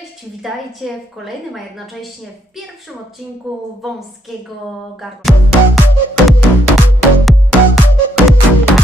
Cześć, witajcie w kolejnym, a jednocześnie w pierwszym odcinku Wąskiego Gardła.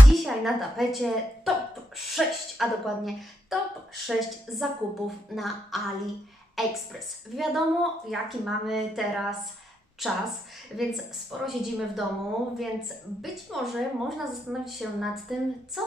Dzisiaj na tapecie top 6, a dokładnie top 6 zakupów na AliExpress. Wiadomo, jaki mamy teraz czas, więc sporo siedzimy w domu, więc być może można zastanowić się nad tym, co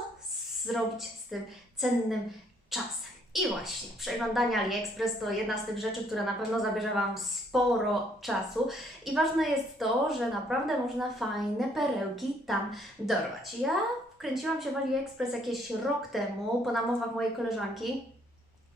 zrobić z tym cennym czasem. I właśnie, przeglądanie AliExpress to jedna z tych rzeczy, która na pewno zabierze Wam sporo czasu. I ważne jest to, że naprawdę można fajne perełki tam dorwać. Ja wkręciłam się w AliExpress jakieś rok temu po namowach mojej koleżanki,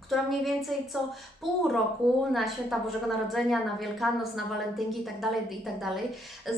która mniej więcej co pół roku na święta Bożego Narodzenia, na Wielkanoc, na walentynki itd., itd.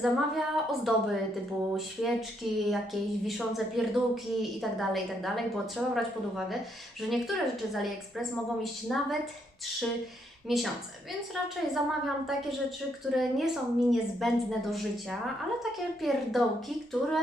zamawia ozdoby typu świeczki, jakieś wiszące pierdółki itd., itd., bo trzeba brać pod uwagę, że niektóre rzeczy z AliExpress mogą iść nawet 3 miesiące, więc raczej zamawiam takie rzeczy, które nie są mi niezbędne do życia, ale takie pierdołki, które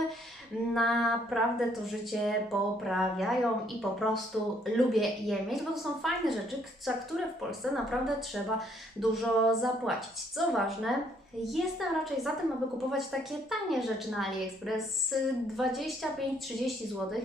naprawdę to życie poprawiają i po prostu lubię je mieć, bo to są fajne rzeczy, za które w Polsce naprawdę trzeba dużo zapłacić. Co ważne, jestem raczej za tym, aby kupować takie tanie rzeczy na AliExpress, y, 25-30 zł.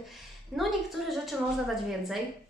No niektóre rzeczy można dać więcej,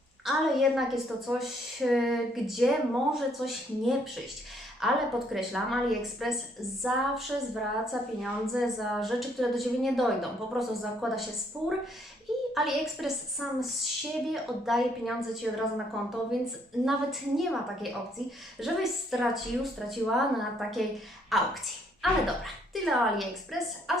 ale jednak jest to coś, e, gdzie może coś nie przyjść. Ale podkreślam, AliExpress zawsze zwraca pieniądze za rzeczy, które do Ciebie nie dojdą. Po prostu zakłada się spór i AliExpress sam z siebie oddaje pieniądze Ci od razu na konto, więc nawet nie ma takiej opcji, żebyś stracił, straciła na takiej aukcji. Ale dobra, tyle o AliExpress, a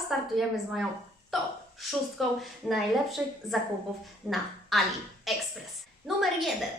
startujemy z moją top szóstką najlepszych zakupów na AliExpress. Numer jeden.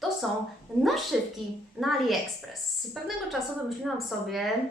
To są naszywki na AliExpress. Pewnego czasu wymyśliłam sobie,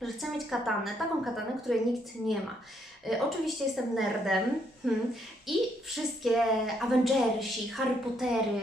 że chcę mieć katanę, taką katanę, której nikt nie ma. Y, oczywiście jestem nerdem hmm, i wszystkie Avengersi, Harry Pottery,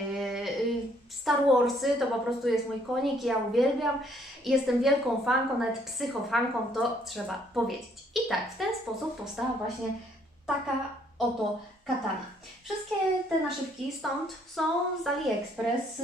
y, Star Warsy to po prostu jest mój konik i ja uwielbiam jestem wielką fanką, nawet psychofanką, to trzeba powiedzieć. I tak, w ten sposób powstała właśnie taka oto katana. Wszystkie te naszywki stąd są z AliExpress.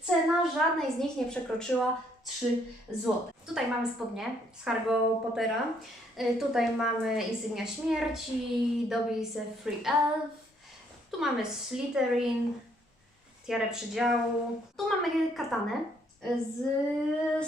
Cena żadnej z nich nie przekroczyła 3 zł. Tutaj mamy spodnie z Harry Pottera. Y, Tutaj mamy insygnia śmierci, Dobby is a Free Elf. Tu mamy Slytherin, tiarę przydziału. Tu mamy katanę z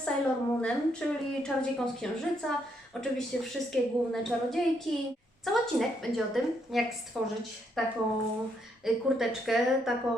Sailor Moonem, czyli czarodziejką z Księżyca. Oczywiście wszystkie główne czarodziejki. Cały odcinek będzie o tym, jak stworzyć taką y, kurteczkę, taką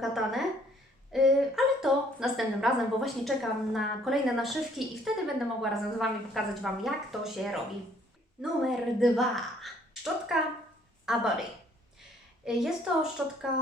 katanę. Y, Ale to następnym razem, bo właśnie czekam na kolejne naszywki i wtedy będę mogła razem z Wami pokazać Wam, jak to się robi. Numer dwa. Szczotka Abary. Y, Jest to szczotka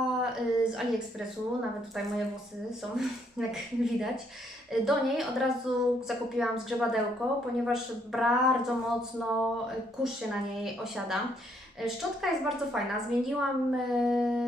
y, z AliExpressu, nawet tutaj moje włosy są, jak widać. Y, Do niej od razu zakupiłam zgrzebadełko, ponieważ bardzo mocno kurz się na niej osiada. Szczotka jest bardzo fajna. Zmieniłam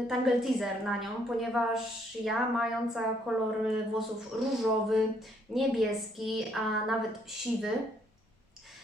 Tangle Teaser na nią, ponieważ ja mająca kolor włosów różowy, niebieski, a nawet siwy,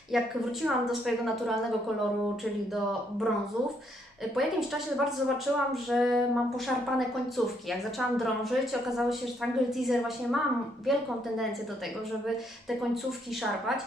jak wróciłam do swojego naturalnego koloru, czyli do brązów, y, po jakimś czasie bardzo zobaczyłam, że mam poszarpane końcówki. Jak zaczęłam drążyć, okazało się, że Tangle Teaser właśnie mam wielką tendencję do tego, żeby te końcówki szarpać.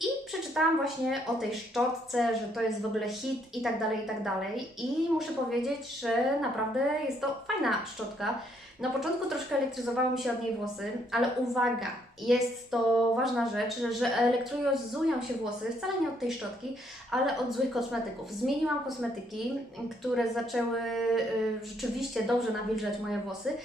I przeczytałam właśnie o tej szczotce, że to jest w ogóle hit i tak dalej, i tak dalej. I muszę powiedzieć, że naprawdę jest to fajna szczotka. Na początku troszkę elektryzowały mi się od niej włosy, ale uwaga, jest to ważna rzecz, że elektryzują się włosy wcale nie od tej szczotki, ale od złych kosmetyków. Zmieniłam kosmetyki, które zaczęły y, rzeczywiście dobrze nawilżać moje włosy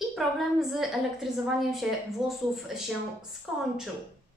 i problem z elektryzowaniem się włosów się skończył.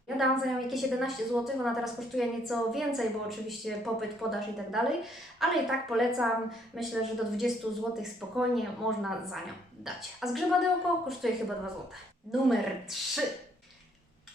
Ja dałam za nią jakieś 11 zł, ona teraz kosztuje nieco więcej, bo oczywiście popyt, podaż i tak dalej, ale i tak polecam. Myślę, że do 20 zł spokojnie można za nią dać. A zgrzebadełko kosztuje chyba 2 zł. Numer 3.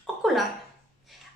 Okulary.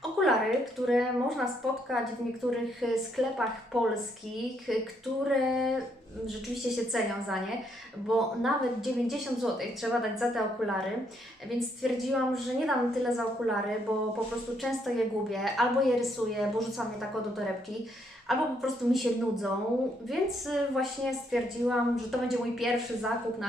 Okulary, które można spotkać w niektórych sklepach polskich, które rzeczywiście się cenią za nie, bo nawet 90 zł trzeba dać za te okulary, więc stwierdziłam, że nie dam tyle za okulary, bo po prostu często je gubię, albo je rysuję, bo rzucam je tak do torebki, albo po prostu mi się nudzą, więc y, właśnie stwierdziłam, że to będzie mój pierwszy zakup na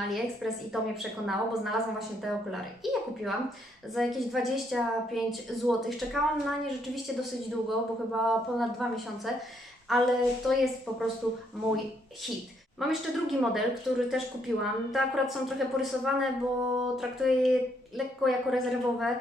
AliExpress i to mnie przekonało, bo znalazłam właśnie te okulary. I je kupiłam za jakieś 25 zł. Czekałam na nie rzeczywiście dosyć długo, bo chyba ponad dwa miesiące, ale to jest po prostu mój hit. Mam jeszcze drugi model, który też kupiłam. Te akurat są trochę porysowane, bo traktuję je lekko jako rezerwowe,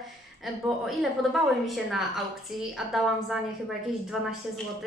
bo o ile podobały mi się na aukcji, a dałam za nie chyba jakieś 12 zł,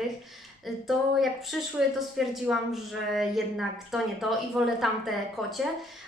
to jak przyszły, to stwierdziłam, że jednak to nie to i wolę tamte kocie,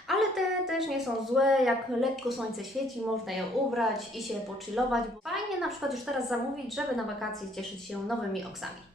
ale te też nie są złe, jak lekko słońce świeci, można je ubrać i się pochillować. Fajnie na przykład już teraz zamówić, żeby na wakacje cieszyć się nowymi oksami.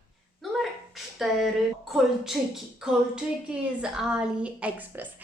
4. Kolczyki. Kolczyki z AliExpress.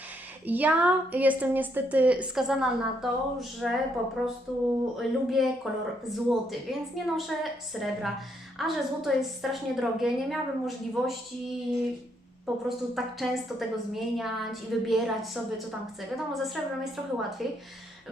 Ja jestem niestety skazana na to, że po prostu lubię kolor złoty, więc nie noszę srebra. A że złoto jest strasznie drogie, nie miałabym możliwości po prostu tak często tego zmieniać i wybierać sobie, co tam chcę. Wiadomo, ze srebrem jest trochę łatwiej,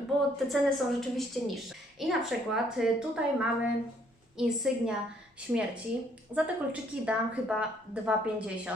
bo te ceny są rzeczywiście niższe. I na przykład y, tutaj mamy insygnia śmierci. Za te kolczyki dam chyba 2,50.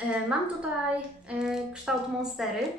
E, Mam tutaj e, kształt monstery.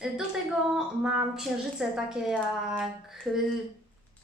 E, Do tego mam księżyce takie jak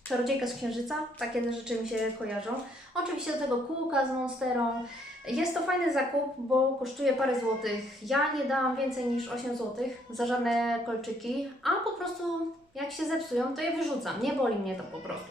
czarodziejka z księżyca. Takie rzeczy mi się kojarzą. Oczywiście do tego kółka z monsterą. Jest to fajny zakup, bo kosztuje parę złotych. Ja nie dałam więcej niż 8 złotych za żadne kolczyki, a po prostu jak się zepsują, to je wyrzucam. Nie boli mnie to po prostu.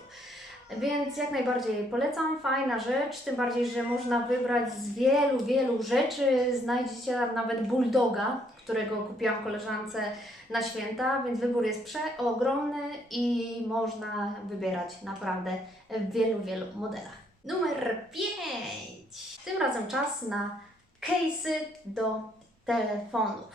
Więc jak najbardziej polecam, fajna rzecz, tym bardziej, że można wybrać z wielu, wielu rzeczy. Znajdziecie tam nawet bulldoga, którego kupiłam koleżance na święta, więc wybór jest przeogromny i można wybierać naprawdę w wielu, wielu modelach. Numer 5. Tym razem czas na case'y do telefonów.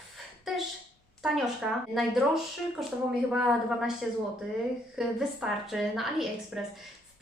Też tanioszka. Najdroższy kosztował mi chyba 12 zł. Wystarczy na AliExpress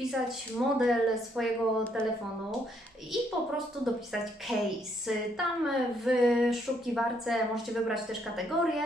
wpisać model swojego telefonu i po prostu dopisać case. Tam w wyszukiwarce możecie wybrać też kategorię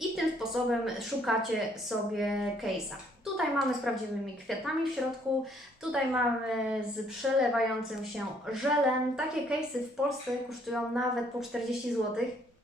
i tym sposobem szukacie sobie case'a. Tutaj mamy z prawdziwymi kwiatami w środku, tutaj mamy z przelewającym się żelem. Takie case'y w Polsce kosztują nawet po 40 zł.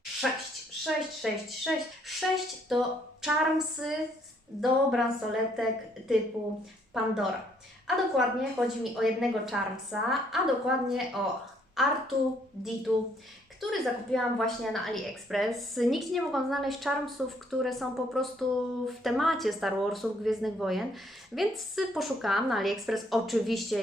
6, 6, 6, 6. 6 to charmsy do bransoletek typu Pandora. A dokładnie chodzi mi o jednego charmsa, a dokładnie o Artu Ditu, który zakupiłam właśnie na AliExpress. Nigdzie nie mogłam znaleźć charmsów, które są po prostu w temacie Star Warsów, Gwiezdnych Wojen, więc poszukałam na AliExpress. Oczywiście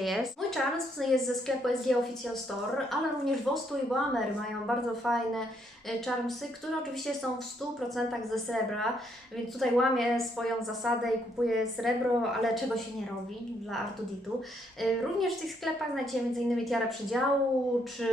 jest. Mój charms jest ze sklepu SG Official Store, ale również Wostu i Boamer mają bardzo fajne e, charmsy, które oczywiście są w 100% ze srebra, więc tutaj łamię swoją zasadę i kupuję srebro, ale czego się nie robi dla Artuditu. Y, Również w tych sklepach znajdziecie m.in. Tiara Przydziału, czy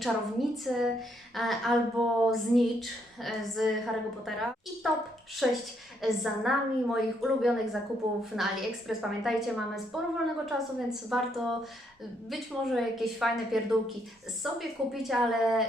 Czarownicy, e, albo Snitch e, z Harry'ego Pottera. I top 6 za nami moich ulubionych zakupów na AliExpress. Pamiętajcie, mamy sporo wolnego czasu, więc warto y, być może jakieś fajne pierdółki sobie kupić, ale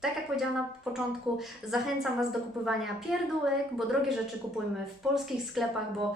tak jak powiedziałam na początku, zachęcam Was do kupowania pierdółek, bo drogie rzeczy kupujmy w polskich sklepach, bo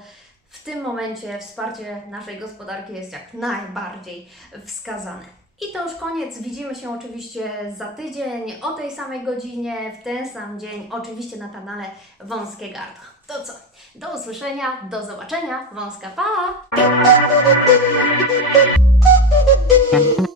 w tym momencie wsparcie naszej gospodarki jest jak najbardziej wskazane. I to już koniec. Widzimy się oczywiście za tydzień o tej samej godzinie, w ten sam dzień, oczywiście na kanale Wąskie Gardło. To co? Do usłyszenia, do zobaczenia. Wąska pa!